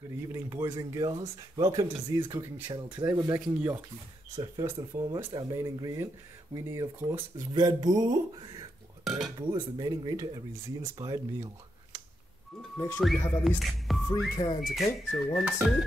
Good evening, boys and girls. Welcome to Zi's Cooking Channel. Today we're making gnocchi. So first and foremost, our main ingredient we need, of course, is Red Bull. Red Bull is the main ingredient to every Zi-inspired meal. Make sure you have at least three cans, okay? So one, two,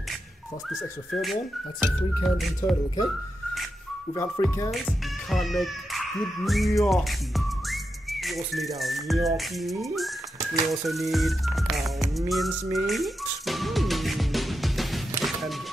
plus this extra third one. That's three cans in total, okay? Without three cans, you can't make good gnocchi. We also need our gnocchi. We also need our mincemeat.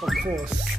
Of course,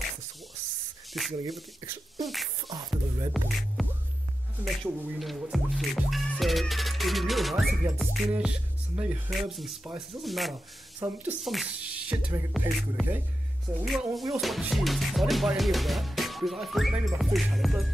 the sauce. This is gonna give it the extra oomph after the Red Bull. I have to make sure we know what's in the fridge. So it'd be really nice if we had spinach, some maybe herbs and spices. Doesn't matter. Some just some shit to make it taste good. Okay. So we want, we also want cheese. So I didn't buy any of that because I thought maybe my food had it, but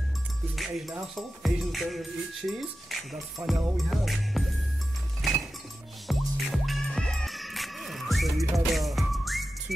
this is an Asian household. Asians don't really eat cheese. We've got to find out what we have.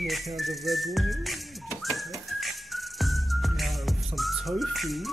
More of Red Bull here. We have some tofu.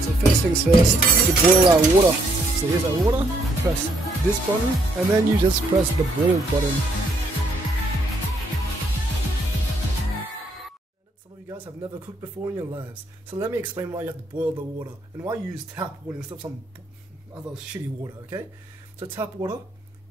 So first things first, to boil our water. So here's our water. Press this button, and then you just press the boil button. Guys have never cooked before in your lives. So let me explain why you have to boil the water and why you use tap water instead of some other shitty water, okay? So tap water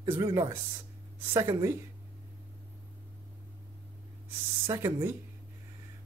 is really nice. Secondly, secondly,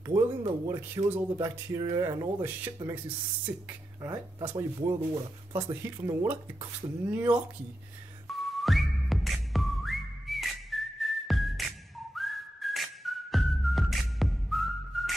boiling the water kills all the bacteria and all the shit that makes you sick, alright? That's why you boil the water. Plus the heat from the water, it cooks the gnocchi.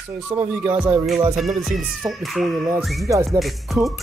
So some of you guys, I realize, have never seen salt before in your lives because you guys never cook.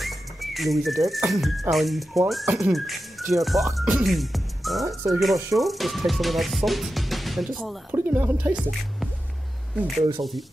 Louisa Deng, Alan Huang, Gina Clark. Alright, so if you're not sure, just take some of that salt and just put it in your mouth and taste it. Ooh, very salty.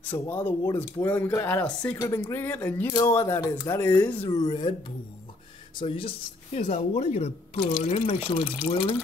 So while the water's boiling, we're gonna add our secret ingredient, and you know what that is. That is Red Bull. So you just, here's our water, you're gonna pour it in, make sure it's boiling.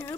Yeah,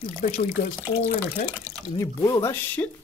You make sure you guys all in, okay? And you boil that shit.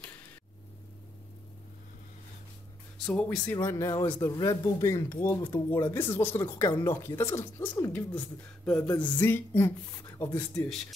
So what we see right now is the Red Bull being boiled with the water. This is what's gonna cook our gnocchi. That's gonna that's gonna give this the, the Zi oomph of this dish.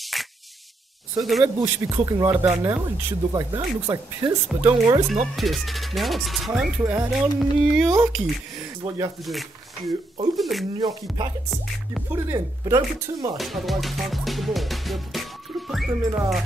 So the Red Bull should be cooking right about now. It should look like that. It looks like piss, but don't worry, it's not piss. Now it's time to add our gnocchi. This is what you have to do. You open the gnocchi packets, you put it in, but don't put too much, otherwise you can't cook them all. You put, put them in uh,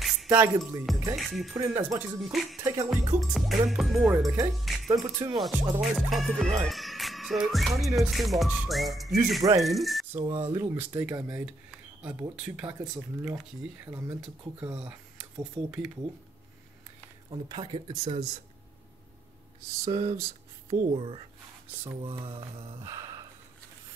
staggeredly, okay? So you put in as much as you can cook, take out what you cooked, and then put more in, okay? Don't put too much, otherwise you can't cook it right. So how do you know it's too much? Uh, use your brain. So a little mistake I made. I bought two packets of gnocchi, and I meant to cook uh, for four people. On the packet it says serves four. So uh,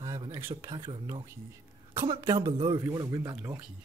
I have an extra packet of gnocchi. Comment down below if you want to win that gnocchi.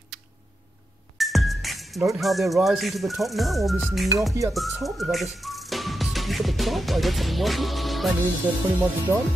Note how they're rising to the top now, all this gnocchi at the top. If I just scoop at the top, I get some gnocchi. That means they're pretty much done.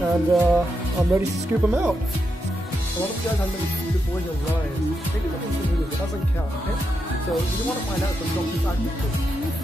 And uh, I'm ready to scoop them out. A lot of you guys have never scooped before your lives. Maybe not instant noodles, it doesn't count, okay? So you want to find out if the gnocchi's actually cooked.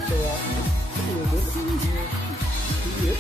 So uh, a little bit. Do it.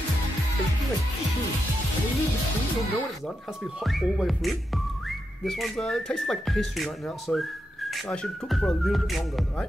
It's like cheese. And when you do this, you'll know when it's done. It has to be hot all the way through. This one's uh, tastes like pastry right now, so I should cook it for a little bit longer, right?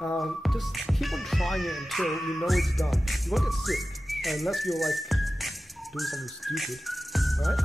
Um, just keep on trying it until you know it's done. You won't get sick unless you're like doing something stupid, right?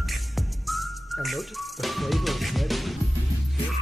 And note the flavor of red is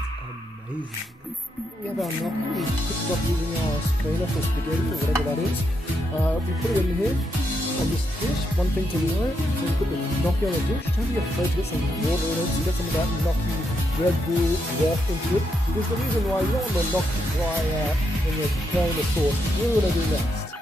amazing. We have our gnocchi. We it up using our strainer for spaghetti or whatever that is. Uh, we put it in here on this dish. One thing to note: when you put the gnocchi on the dish, don't be afraid to get some it. So get some of that gnocchi Red Bull broth into it. Because the reason why you don't want the gnocchi to dry out when you're preparing the sauce. What are we gonna do next?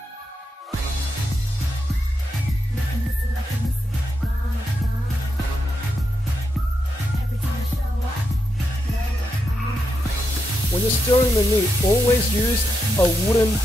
When you're stirring the meat, always use a wooden,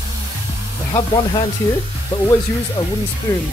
have one hand here, but always use a wooden spoon.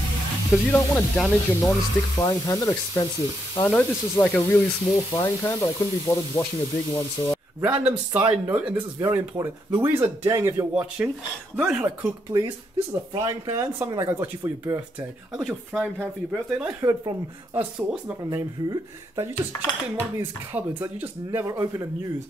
Because you don't want to damage your non-stick frying pan, they're expensive. I know this is like a really small frying pan, but I couldn't be bothered washing a big one, so... I Random side note, and this is very important. Louisa Deng, if you're watching, learn how to cook, please. This is a frying pan, something like I got you for your birthday. I got you a frying pan for your birthday, and I heard from a source, I'm not gonna name who, that you just chuck in one of these cupboards that you just never open and use.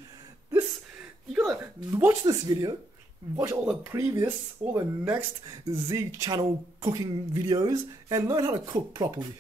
This, you gotta watch this video, watch all the previous, all the next Zi channel cooking videos, and learn how to cook properly.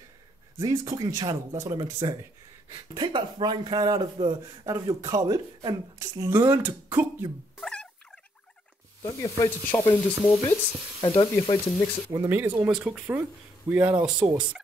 Zi's cooking channel, that's what I meant to say. Take that frying pan out of the out of your cupboard and just learn to cook you. Don't be afraid to chop it into small bits and don't be afraid to mix it. When the meat is almost cooked through, we add our sauce.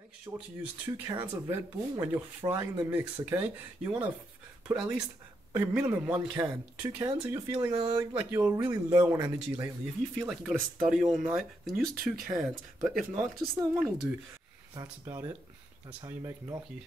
Make sure to use two cans of Red Bull when you're frying the mix, okay? You want to put at least a minimum one can. Two cans if you're feeling uh, like you're really low on energy lately. If you feel like you got to study all night, then use two cans. But if not, just uh, one will do. That's about it. That's how you make gnocchi.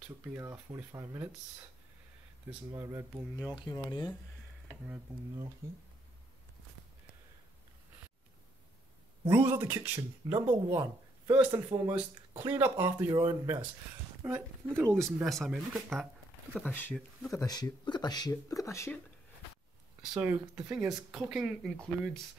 Took me uh, 45 minutes. This is my Red Bull gnocchi right here. Red Bull gnocchi. Rules of the kitchen. Number one. First and foremost, clean up after your own mess. Alright, look at all this mess I made. Look at that. Look at that shit. Look at that shit. Look at that shit. Look at that shit. So the thing is, cooking includes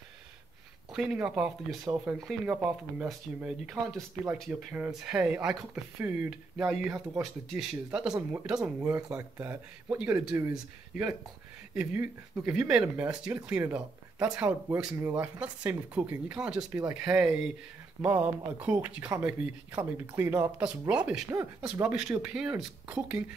cleaning up after yourself and cleaning up after the mess you made. You can't just be like to your parents, "Hey, I cooked the food. Now you have to wash the dishes." That doesn't it doesn't work like that. What you got to do is you got to if you look if you made a mess, you got to clean it up. That's how it works in real life. And that's the same with cooking. You can't just be like, "Hey, mom, I cooked. You can't make me. You can't make me clean up." That's rubbish. No, that's rubbish to your parents. Cooking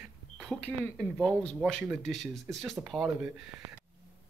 cooking involves washing the dishes. It's just a part of it.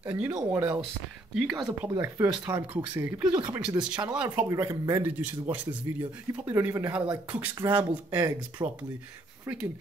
And you know what else? You guys are probably like first time cooks here. Because you're coming to this channel, I probably recommended you to watch this video. You probably don't even know how to like cook scrambled eggs properly. Freaking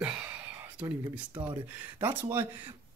don't even get me started. That's why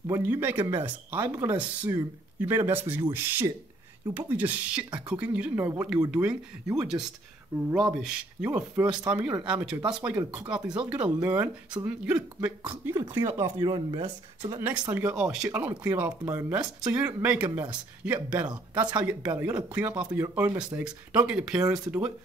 when you make a mess, I'm gonna assume you made a mess because you were shit. You were probably just shit at cooking. You didn't know what you were doing. You were just rubbish. You're a first timer. You're an amateur. That's why you gotta cook after yourself. You gotta learn. So then you gotta make, you gotta clean up after your own mess. So that next time you go, oh shit, I don't want to clean up after my own mess. So you don't make a mess. You get better. That's how you get better. You gotta clean up after your own mistakes. Don't get your parents to do it.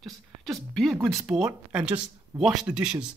Just just be a good sport and just wash the dishes.